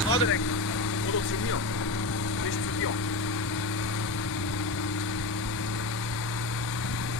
Vaterlenk. Oder zu mir. Nicht zu dir.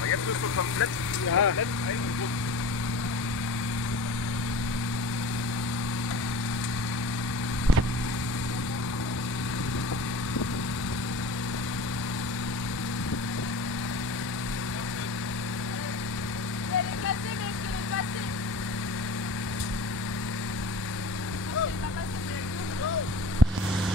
Na, jetzt bist du komplett, Ja. komplett eingebunden.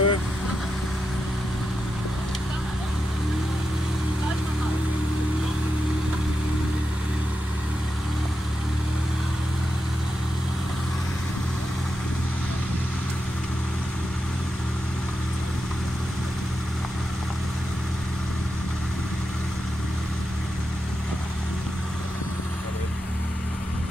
Bye.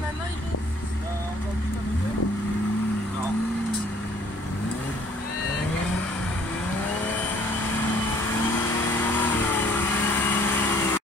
maman, il est...